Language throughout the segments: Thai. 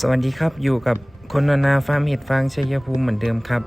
สวัสดีครับอยู่กับคนนานาฟาร์มเห็ดฟางชัยภูมิเหมือนเดิมครับ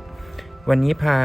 วันนี้พา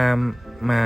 มา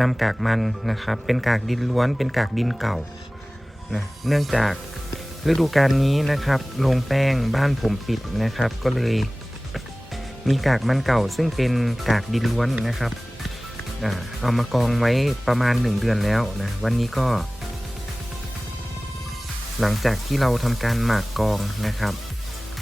นำกากมันนะครับ เป็นกากดินล้วนเป็นกากดินเก่านะเนื่องจากฤดูกาลนี้นะครับโรงแป้งบ้านผมปิดนะครับ ก็เลยมีกากมันเก่าซึ่งเป็นกากดินล้วนนะครับเอามากองไว้ประมาณ 1 เดือนแล้วนะวันนี้ก็ หลังจากที่เราทำการหมักกองนะครับ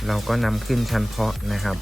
เราก็นำขึ้นชั้นเพาะนะครับ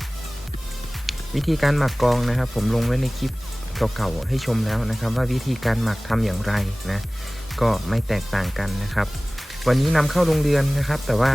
วิธีการหมักกองนะครับ ผมลงไว้ในคลิปเก่าๆให้ชมแล้วนะครับ ว่าวิธีการหมักทำอย่างไรนะก็ไม่แตกต่างกันนะครับ วันนี้นำเข้าโรงเรือนนะครับ แต่ว่า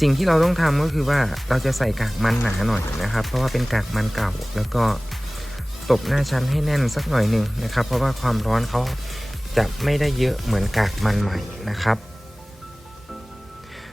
สิ่งที่เราต้องทำก็คือว่าเราจะใส่กากมันหนาหน่อยนะครับ เพราะว่าเป็นกากมันเก่า แล้วก็ตบหน้าชั้นให้แน่นสักหน่อยหนึ่งนะครับ เพราะว่าความร้อนเขาจะไม่ได้เยอะเหมือนกากมันใหม่นะครับ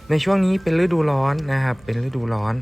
ในช่วงนี้เป็นฤดูร้อนนะครับ เป็นฤดูร้อน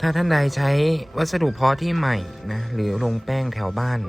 ถ้าท่านใดใช้วัสดุเพาะที่ใหม่นะหรือลงแป้งแถวบ้าน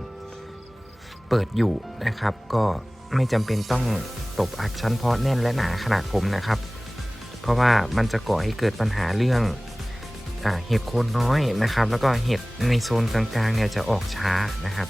เปิดอยู่นะครับ ก็ไม่จำเป็นต้องตบอัดชั้นเพาะแน่นและหนาขนาดผมนะครับ เพราะว่ามันจะก่อให้เกิดปัญหาเรื่องอเห็ดโคนน้อยนะครับ แล้วก็เห็ดในโซนกลางๆเนี่ยจะออกช้านะครับ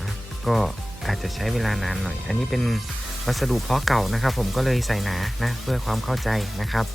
นะก็อาจจะใช้เวลานานหน่อย อันนี้เป็น วัสดุเพาะเก่านะครับ ผมก็เลยใส่หนานะเพื่อความเข้าใจนะครับ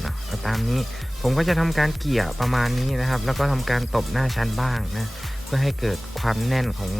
เนะเอาตามนี้ผมก็จะทำการเกี่ยประมาณนี้นะครับ แล้วก็ทำการตบหน้าชั้นบ้างนะเพื่อให้เกิดความแน่นของ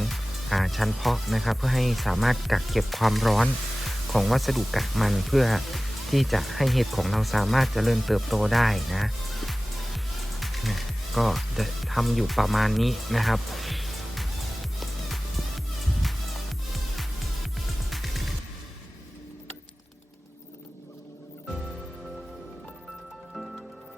อาชั้นเพาะนะครับ เพื่อให้สามารถกักเก็บความร้อนของวัสดุกากมันเพื่อที่จะให้เห็ดของเราสามารถเจริญเติบโตได้นะนะ ก็จะทำอยู่ประมาณนี้นะครับ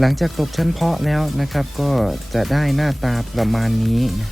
หลังจากตบชั้นเพาะแล้วนะครับ ก็จะได้หน้าตาประมาณนี้นะ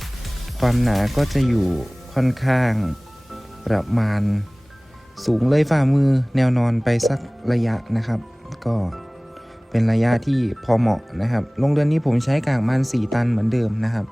ความหนาก็จะอยู่ค่อนข้างประมาณสูงเลยฝ่ามือแนวนอนไปสักระยะนะครับ ก็เป็นระยะที่พอเหมาะนะครับโรงเรือนนี้ผมใช้กากมัน 4 ตันเหมือนเดิมนะครับ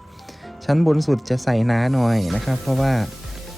ชั้นบนสุดจะใส่หนาหน่อยนะครับ เพราะว่า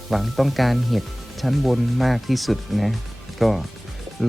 หวังต้องการเห็ดชั้นบนมากที่สุดนะ ก็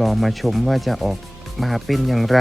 รอมาชมว่าจะออก มาเป็นอย่างไร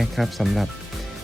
นะครับสำหรับ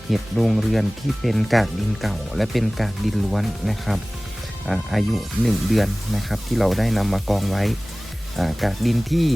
เห็ดโรงเรือนที่เป็นกากดินเก่า และเป็นกากดินล้วนนะครับอายุ 1 เดือนนะครับที่เราได้นำมากองไว้กากดินที่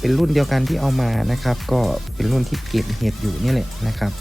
เป็นรุ่นเดียวกันที่เอามานะครับ ก็เป็นรุ่นที่เก็บเห็ดอยู่นี่แหละนะครับ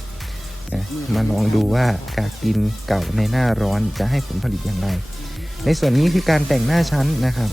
มาลองดูว่ากากดินเก่าในหน้าร้อนจะให้ผลผลิตอย่างไร ในส่วนนี้คือการแต่งหน้าชั้นนะครับ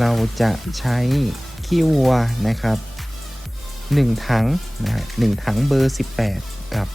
เราจะใช้ขี้วัวนะครับ 1 ถังนะฮะหนึ่งถังเบอร์ 18 กับ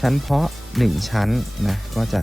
ชั้นเพาะ 1 ชั้นนะก็จะ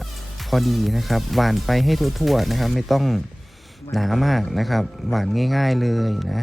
พอดีนะครับหวานไปให้ทั่วๆนะครับไม่ต้องหนามากนะครับหวานง่าย ๆเลยนะ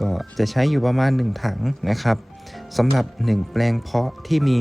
ก็จะใช้อยู่ประมาณ 1 ถังนะครับสำหรับ 1 แปลงเพาะที่มี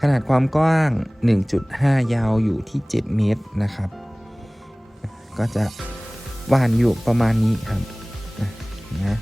ขนาดความกว้าง 1.5 ยาวอยู่ที่ 7 เมตรนะครับ ก็จะหวานอยู่ประมาณนี้ครับนะ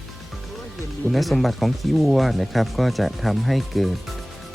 คุณสมบัติของขี้วัวนะครับ ก็จะทำให้เกิด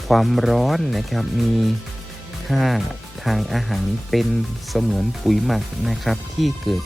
ความร้อนนะครับ มีค่าทางอาหารเป็นเสมือนปุ๋ยหมักนะครับ ที่เกิด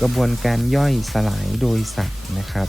กระบวนการย่อยสลายโดยสัตว์นะครับ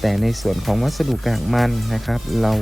แต่ในส่วนของวัสดุกากมันนะครับ เรา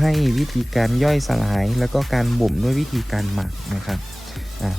ให้วิธีการย่อยสลาย แล้วก็การบ่มด้วยวิธีการหมักนะครับ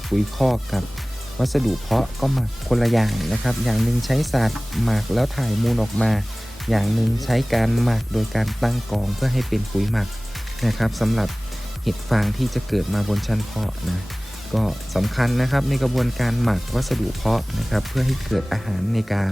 ปุ๋ยคอกกับวัสดุเพาะก็หมักคนละอย่างนะครับ อย่างหนึ่งใช้สัตว์หมักแล้วถ่ายมูลออกมา อย่างหนึ่งใช้การหมักโดยการตั้งกองเพื่อให้เป็นปุ๋ยหมักนะครับสำหรับเห็ดฟางที่จะเกิดมาบนชั้นเพาะนะก็สำคัญนะครับในกระบวนการหมักวัสดุเพาะนะครับ เพื่อให้เกิดอาหารในการ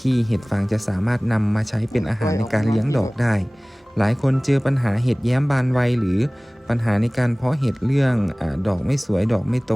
ที่เห็ดฟางจะสามารถนำมาใช้เป็นอาหารในการเลี้ยงดอกได้ หลายคนเจอปัญหาเห็ดแย้มบานไวหรือปัญหาในการเพาะเห็ดเรื่องอดอกไม่สวยดอกไม่โต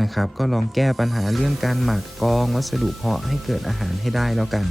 นะครับ ก็ลองแก้ปัญหาเรื่องการหมักกองวัสดุเพาะให้เกิดอาหารให้ได้แล้วกัน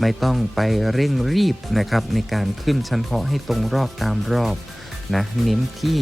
ไม่ต้องไปเร่งรีบนะครับในการขึ้นชั้นเพาะให้ตรงรอบตามรอบนะเน้นที่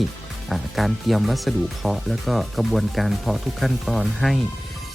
การเตรียมวัสดุเพาะ แล้วก็กระบวนการเพาะทุกขั้นตอนให้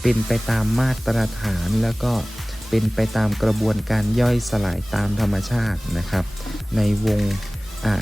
เป็นไปตามมาตรฐานแล้วก็เป็นไปตามกระบวนการย่อยสลายตามธรรมชาตินะครับ ในวง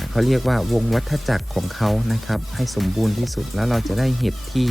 เขาเรียกว่าวงวัฏจักรของเขานะครับ ให้สมบูรณ์ที่สุดแล้วเราจะได้เห็ดที่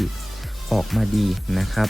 ออกมาดีนะครับ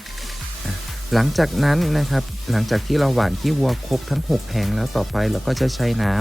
หลังจากนั้นนะครับหลังจากที่เราหว่านขี้วัวครบทั้ง 6แผงแล้วต่อไปเราก็จะใช้น้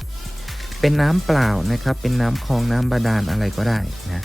ำเป็นน้ำเปล่านะครับ เป็นน้ำคลองน้ำบาดาลอะไรก็ได้นะ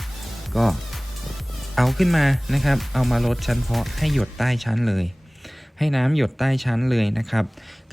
ก็เอาขึ้นมานะครับ เอามาลดชั้นเพาะให้หยดใต้ชั้นเลย ให้น้ำหยดใต้ชั้นเลยนะครับ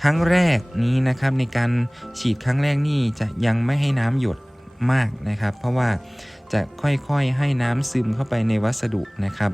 ครั้งแรกนี้นะครับในการฉีดครั้งแรกนี่จะยังไม่ให้น้ำหยดมากนะครับ เพราะว่า จะค่อยๆให้น้ำซึมเข้าไปในวัสดุนะครับ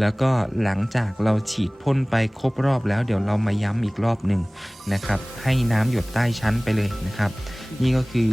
แล้วก็หลังจากเราฉีดพ่นไปครบรอบแล้วเดี๋ยวเรามาย้ำอีกรอบหนึ่งนะครับ ให้น้ำหยดใต้ชั้นไปเลยนะครับ นี่ก็คือ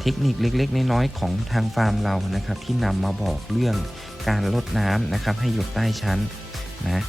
เทคนิคเล็กๆ น้อยๆของทางฟาร์มเรานะครับ ที่นำมาบอกเรื่องการลดน้ำนะครับ ให้หยดใต้ชั้นนะ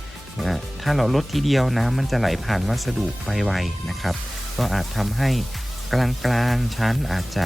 ถ้าเราลดทีเดียวน้ำมันจะไหลผ่านวัสดุไปไวนะครับ ก็อาจทำให้กลางๆชั้นอาจจะ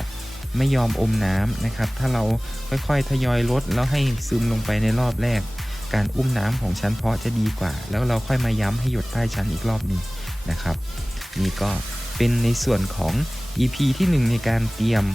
ไม่ยอมอมน้ำนะครับ ถ้าเราค่อยๆ ทยอยลดแล้วให้ซึมลงไปในรอบแรก การอุ้มน้ำของชั้นเพาะจะดีกว่า แล้วเราค่อยมาย้ำให้หยดใต้ชั้นอีกรอบนึงนะครับ นี่ก็เป็นในส่วนของ EP ที่ 1 ในการเตรียม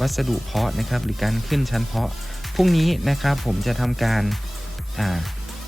วัสดุเพาะนะครับ หรือการขึ้นชั้นเพาะพรุ่งนี้นะครับผมจะทำการ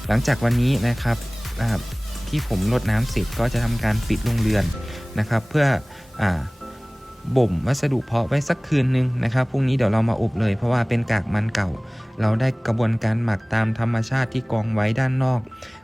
หลังจากวันนี้นะครับที่ผมลดน้ำเสร็จก็จะทำการปิดโรงเรือนนะครับ เพื่ออ บ่มวัสดุเพาะไว้สักคืนนึงนะครับพรุ่งนี้เดี๋ยวเรามาอบเลย เพราะว่าเป็นกากมันเก่า เราได้กระบวนการหมักตามธรรมชาติที่กองไว้ด้านนอก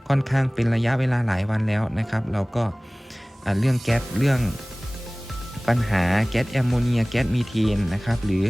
ค่อนข้างเป็นระยะเวลาหลายวันแล้วนะครับ เราก็เรื่องแก๊สเรื่องปัญหาแก๊สแอมโมเนียแก๊สมีเทนนะครับหรือ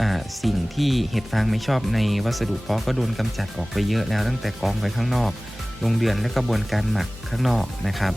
อสิ่งที่เห็ดฟางไม่ชอบในวัสดุเพาะก็โดนกำจัดออกไปเยอะแล้วตั้งแต่กองไว้ข้างนอกโรงเรือนและกระบวนการหมักข้างนอกนะครับ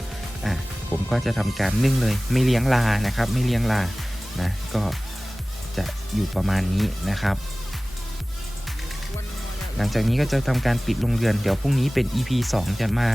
ผมก็จะทำการนึ่งเลยไม่เลี้ยงลานะครับ ไม่เลี้ยงลา นะก็จะอยู่ประมาณนี้นะครับ หลังจากนี้ก็จะทำการปิดโรงเรือน เดี๋ยวพรุ่งนี้เป็น EP 2 จะมา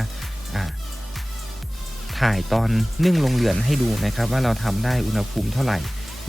ถ่ายตอนนึ่งโรงเรือนให้ดูนะครับ ว่าเราทำได้อุณหภูมิเท่าไหร่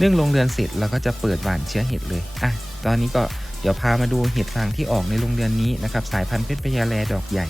นึ่งโรงเรือนเสร็จเราก็จะเปิดหว่านเชื้อเห็ดเลยอะตอนนี้ก็เดี๋ยวพามาดูเห็ดฟางที่ออกในโรงเรือนนี้นะครับ สายพันธุ์เพชรพญาแลดอกใหญ่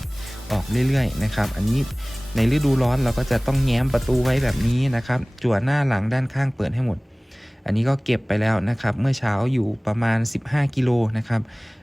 ออกเรื่อยๆนะครับ อันนี้ในฤดูร้อนเราก็จะต้องแง้มประตูไว้แบบนี้นะครับจั่วหน้าหลังด้านข้างเปิดให้หมด อันนี้ก็เก็บไปแล้วนะครับ เมื่อเช้าอยู่ประมาณ 15 กิโลนะครับ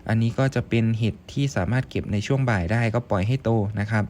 อันนี้ก็จะเป็นเห็ดที่สามารถเก็บในช่วงบ่ายได้ก็ปล่อยให้โตนะครับ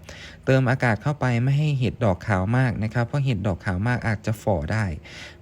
เติมอากาศเข้าไปไม่ให้เห็ดดอกขาวมากนะครับ เพราะเห็ดดอกขาวมากอาจจะฝ่อได้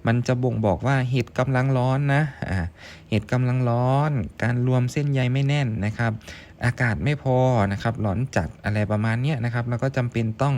มันจะบ่งบอกว่าเห็ดกำลังร้อนนะอ่าเห็ดกำลังร้อน การรวมเส้นใยไม่แน่นนะครับ อากาศไม่พอนะครับ ร้อนจัดอะไรประมาณนี้นะครับแล้วก็จำเป็นต้อง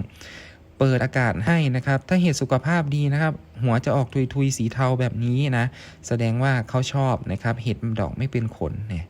เปิดอากาศให้นะครับ ถ้าเห็ดสุขภาพดีนะครับ หัวจะออกทุยๆ สีเทาแบบนี้นะ แสดงว่าเขาชอบนะครับ เห็ดดอกไม่เป็นขนเนี่ย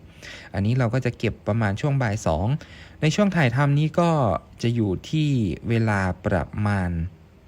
อันนี้เราก็จะเก็บประมาณช่วงบ่ายสองในช่วงถ่ายทำนี้ก็จะอยู่ที่เวลาประมาณ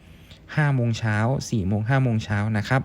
5โมงเช้า4โมง5โมงเช้านะครับ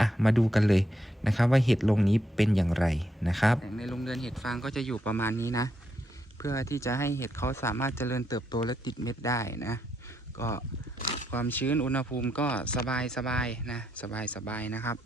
อะ มาดูกันเลยนะครับ ว่าเห็ดลงนี้เป็นอย่างไรนะครับ ในโรงเรือนเห็ดฟางก็จะอยู่ประมาณนี้นะ เพื่อที่จะให้เห็ดเขาสามารถเจริญเติบโตและติดเม็ดได้นะ ก็ความชื้นอุณหภูมิก็สบายสบายๆนะสบายสบายๆนะครับ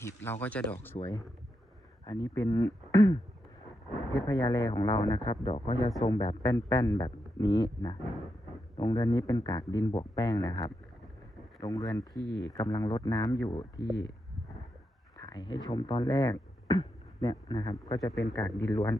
เห็ดเราก็จะดอกสวย อันนี้เป็นเพชรพญาแลของเรานะครับ ดอกก็จะทรงแบบแป้นๆแบบนี้นะโรงเรือนนี้เป็นกากดินบวกแป้งนะครับโรงเรือนที่กำลังลดน้ำอยู่ที่ถ่ายให้ชมตอนแรก เนี่ยนะครับ ก็จะเป็นกากดินล้วน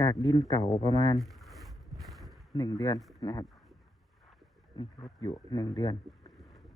กากดินเก่าประมาณหนึ่งเดือนนะครับ ลดอยู่หนึ่งเดือน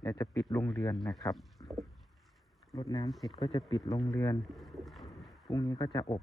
เดี๋ยวจะปิดโรงเรือนนะครับลดน้ำเสร็จก็จะปิดโรงเรือนพรุ่งนี้ก็จะอบ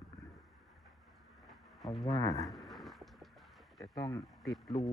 เพราะว่า จะต้องติดรู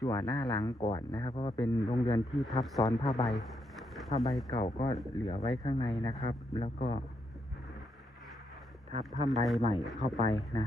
จั่วหน้าหลังก่อนนะครับ เพราะว่าเป็นโรงเรือนที่ทับซ้อนผ้าใบ ผ้าใบเก่าก็เหลือไว้ข้างในนะครับ แล้วก็ ทับผ้าใบใหม่เข้าไปนะ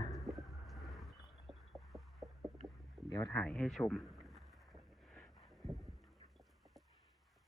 เดี๋ยวถ่ายให้ชม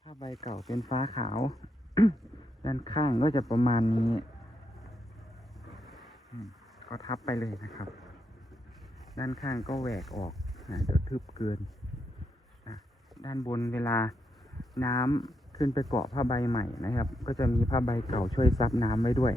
ผ้าใบเก่าเป็นฟ้าขาว ด้านข้างก็จะประมาณนี้ก็ทับไปเลยนะครับ ด้านข้างก็แหวกออกนะเดี๋ยวทึบเกินนะด้านบนเวลาน้ำขึ้นไปเกาะผ้าใบใหม่นะครับ ก็จะมีผ้าใบเก่าช่วยซับน้ำไว้ด้วย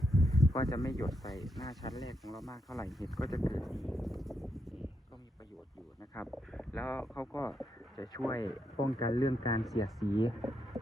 ก็จะไม่หยดใส่หน้าชั้นแรกของเรามากเท่าไหร่เห็ดก็จะเกิดดี ครับ แล้วเขาก็จะช่วยป้องกันเรื่องการเสียดสี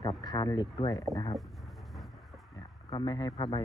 กับคานเหล็กด้วยนะครับเนี่ยก็ไม่ให้ผ้าใบ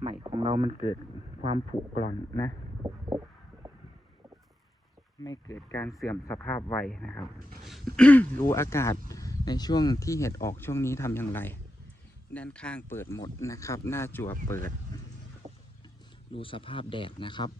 ใหม่ของเรามันเกิดความผุกร่อนนะ ไม่เกิดการเสื่อมสภาพไวนะครับ รู้อากาศในช่วงที่เห็ดออกช่วงนี้ทำอย่างไร ด้านข้างเปิดหมดนะครับ หน้าจั่วเปิด ดูสภาพแดดนะครับ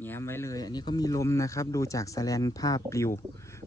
แง้มไว้เลย อันนี้ก็มีลมนะครับ ดูจากสแลนภาพปลิว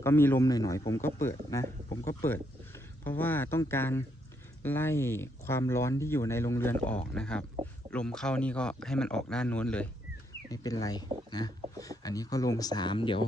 ก็มีลมหน่อยๆ ผมก็เปิดนะ ผมก็เปิด เพราะว่าต้องการไล่ความร้อนที่อยู่ในโรงเรือนออกนะครับ ลมเข้านี่ก็ให้มันออกด้านโน้นเลย ไม่เป็นไรนะ อันนี้ก็ลงสามเดี๋ยว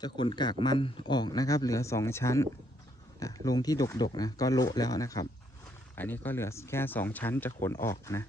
จะขนกากมันออกนะครับ เหลือสองชั้นนะลงที่ดกๆนะ ก็โละแล้วนะครับ อันนี้ก็เหลือแค่สองชั้นจะขนออกนะ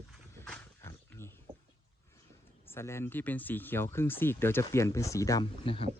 สแลนที่เป็นสีเขียวครึ่งซีกเดี๋ยวจะเปลี่ยนเป็นสีดำนะครับ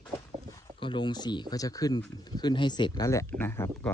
ก็ลงสีก็จะขึ้นขึ้นให้เสร็จแล้วแหละนะครับ ก็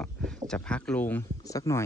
จะพักลงสักหน่อย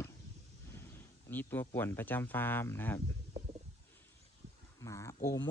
อันนี้ตัวป่วนประจำฟาร์มนะครับ หมาโอโม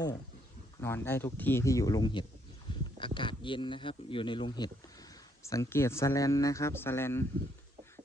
นอนได้ทุกที่ที่อยู่โรงเห็ด อากาศเย็นนะครับ อยู่ในโรงเห็ด สังเกตสแลนนะครับสแลน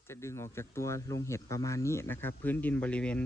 จะดึงออกจากตัวโรงเห็ดประมาณนี้นะครับ พื้นดินบริเวณ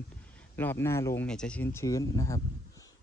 รอบหน้าโรงเนี่ยจะชื้นๆนะครับ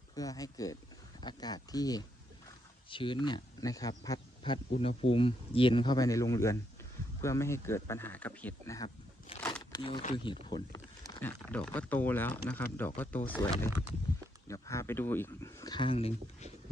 เพื่อให้เกิด อากาศที่ชื้นเนี่ยนะครับ พัดพัดอุณหภูมิเย็นเข้าไปในโรงเรือน เพื่อไม่ให้เกิดปัญหากับเห็ดนะครับนี่ก็คือเหตุผลเนี่ยดอกก็โตแล้วนะครับ ดอกก็โตสวยเลย เดี๋ยวพาไปดูอีกข้างหนึ่ง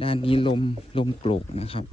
ด้านนี้ลมลมโกรกนะครับ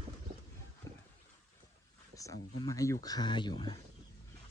เสาก็ไม้ยูคาอยู่นะ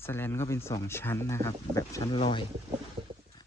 สแลนก็เป็นสองชั้นนะครับ แบบชั้นลอย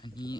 อันนี้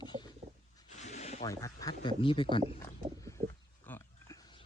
ปล่อยพัดๆแบบนี้ไปก่อน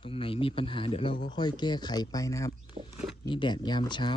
ตรงไหนมีปัญหาเดี๋ยวเราก็ค่อยแก้ไขไปนะครับ นี่แดดยามเช้า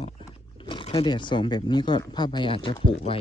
ถ้าแดดส่องแบบนี้ก็ผ้าใบอาจจะผุไว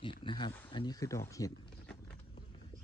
เนี่ยนะครับ อันนี้คือดอกเห็ด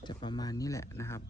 จะประมาณนี้แหละนะครับ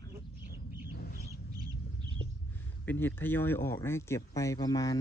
เป็นเห็ดทยอยออกนะเก็บไปประมาณ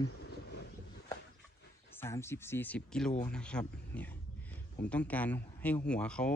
30-40 กิโลนะครับเนี่ยผมต้องการให้หัวเขา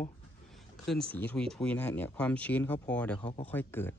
ขึ้นสีทุยๆนะเนี่ยความชื้นเขาพอเดี๋ยวเขาก็ค่อยเกิด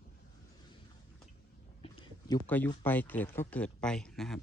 ยุบก็ยุบไปเกิดก็เกิดไปนะครับ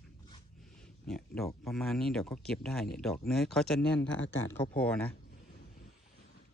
เนี่ยดอกประมาณนี้เดี๋ยวก็เก็บได้เนี่ยดอกเนื้อเขาจะแน่นถ้าอากาศเขาพอนะ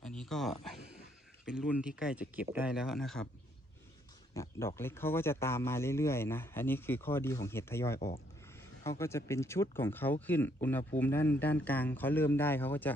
อันนี้ก็เป็นรุ่นที่ใกล้จะเก็บได้แล้วนะครับนะดอกเล็กเขาก็จะตามมาเรื่อยๆนะ อันนี้คือข้อดีของเห็ดทยอยออก เขาก็จะเป็นชุดของเขาขึ้น อุณหภูมิด้านด้านกลางเขาเริ่มได้เขาก็จะ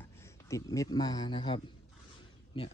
ติดเม็ดมานะครับ เนี่ย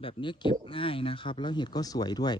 แบบนี้เก็บง่ายนะครับ แล้วเห็ดก็สวยด้วย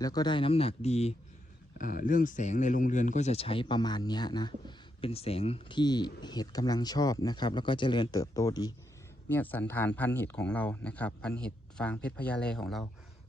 แล้วก็ได้น้ำหนักดี เรื่องแสงในโรงเรือนก็จะใช้ประมาณนี้นะ เป็นแสงที่เห็ดกำลังชอบนะครับ แล้วก็เจริญเติบโตดี เนี่ยสันฐานพันธุ์เห็ดของเรานะครับ พันธุ์เห็ดฟางเพชรพญาแลของเรา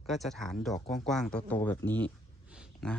ก็จะฐานดอกกว้างๆโตๆแบบนี้นะ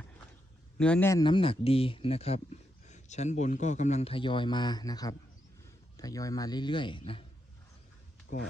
เนื้อแน่นน้ำหนักดีนะครับ ชั้นบนก็กำลังทยอยมานะครับทยอยมาเรื่อยๆนะก็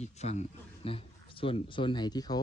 อีกฝั่งนะส่วนโซนไหนที่เขา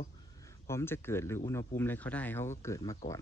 ร้อมจะเกิดหรืออุณหภูมิอะไรเขาได้เขาก็เกิดมาก่อน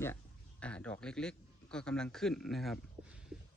เนี่ยอดอกเล็กๆ ก็กำลังขึ้นนะครับ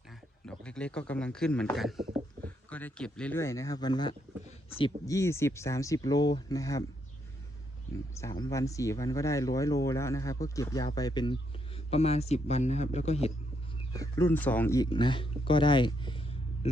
นะดอกเล็กๆ ก็กำลังขึ้นเหมือนกัน ก็ได้เก็บเรื่อยๆนะครับ วันละสิบยี่สิบสามสิบโลนะครับสามวันสี่วันก็ได้ร้อยโลแล้วนะครับ ก็เก็บยาวไปเป็นประมาณสิบวันนะครับ แล้วก็เห็ดรุ่นสองอีกนะ ก็ได้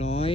ร้อย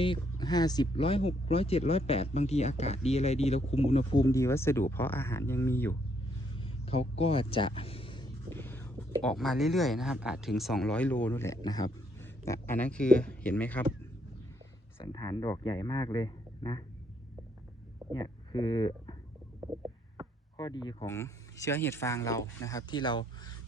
ห้าสิบร้อยหกร้อยเจ็ดร้อยแปดบางทีอากาศดีอะไรดีแล้วคุมอุณหภูมิดีวัสดุเพราะอาหารยังมีอยู่ เขาก็จะออกมาเรื่อยๆนะครับ อาจถึง200โลนู่นแหละนะครับแต่อันนั้นคือเห็นไหมครับ สันฐานดอกใหญ่มากเลยนะ เนี่ยคือ ข้อดีของเชื้อเห็ดฟางเรานะครับ ที่เรา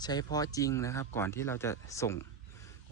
ใช้เพาะจริงนะครับ ก่อนที่เราจะส่ง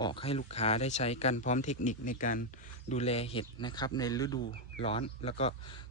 ออกให้ลูกค้าได้ใช้กันพร้อมเทคนิคในการดูแลเห็ดนะครับ ในฤดูร้อนแล้วก็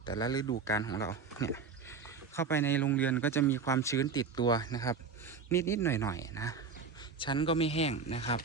แต่ละฤดูกาลของเราเนี่ยเข้าไปในโรงเรือนก็จะมีความชื้นติดตัวนะครับ นิดนิดหน่อยหน่อยๆนะชั้นก็ไม่แห้งนะครับ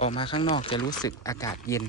ออกมาข้างนอกจะรู้สึกอากาศเย็น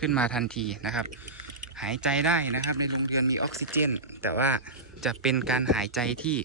ขึ้นมาทันทีนะครับ หายใจได้นะครับ ในโรงเรือนมีออกซิเจน แต่ว่าจะเป็นการหายใจที่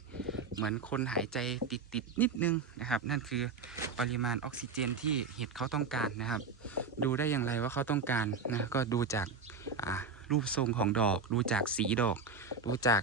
เหมือนคนหายใจติดติดๆนิดนึงนะครับ นั่นคือปริมาณออกซิเจนที่เห็ดเขาต้องการนะครับ ดูได้อย่างไรว่าเขาต้องการนะก็ดูจากรูปทรงของดอก ดูจากสีดอก ดูจาก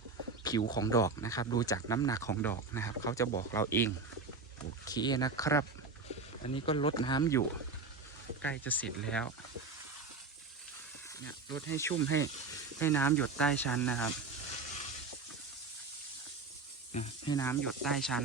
ผิวของดอกนะครับ ดูจากน้ำหนักของดอกนะครับ เขาจะบอกเราเองโอเคนะครับ อันนี้ก็ลดน้ำอยู่ ใกล้จะเสร็จแล้ว เนี่ยลดให้ชุ่มให้ให้น้ำหยดใต้ชั้นนะครับให้น้ำหยดใต้ชั้น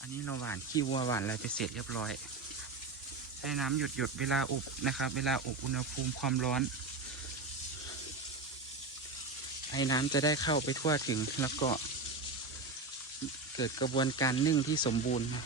อันนี้เราหว่านขี้วัวหว่านอะไรไปเสร็จเรียบร้อยให้น้ำหยดหยดเวลาอบนะครับ เวลาอบอุณหภูมิความร้อนให้น้ำจะได้เข้าไปทั่วถึงแล้วก็ เกิดกระบวนการนึ่งที่สมบูรณ์นะ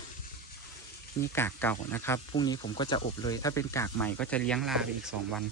นี่กากเก่านะครับ พรุ่งนี้ผมก็จะอบเลย ถ้าเป็นกากใหม่ก็จะเลี้ยงลาไปอีกสองวัน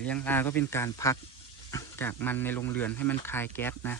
เลี้ยงลาก็เป็นการพักกากมันในโรงเรือนให้มันคายแก๊สนะ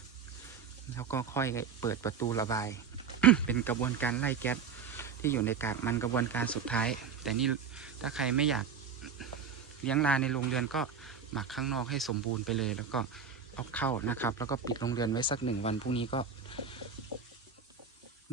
แล้วก็ค่อยเปิดประตูระบาย เป็นกระบวนการไล่แก๊สที่อยู่ในกากมันกระบวนการสุดท้าย แต่นี่ถ้าใครไม่อยากเลี้ยงลาในโรงเรือนก็หมักข้างนอกให้สมบูรณ์ไปเลย แล้วก็เอาเข้านะครับ แล้วก็ปิดโรงเรือนไว้สักหนึ่งวันพรุ่งนี้ก็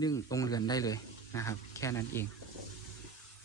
นึ่งโรงเรือนได้เลยนะครับ แค่นั้นเอง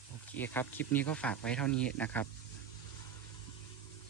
โอเคครับ คลิปนี้ก็ฝากไว้เท่านี้นะครับ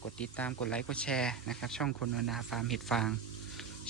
กดติดตามกดไลค์กดแชร์นะครับ ช่องคนนาฟาร์มเห็ดฟาง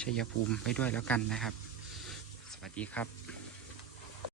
ชัยภูมิไปด้วยแล้วกันนะครับ สวัสดีครับ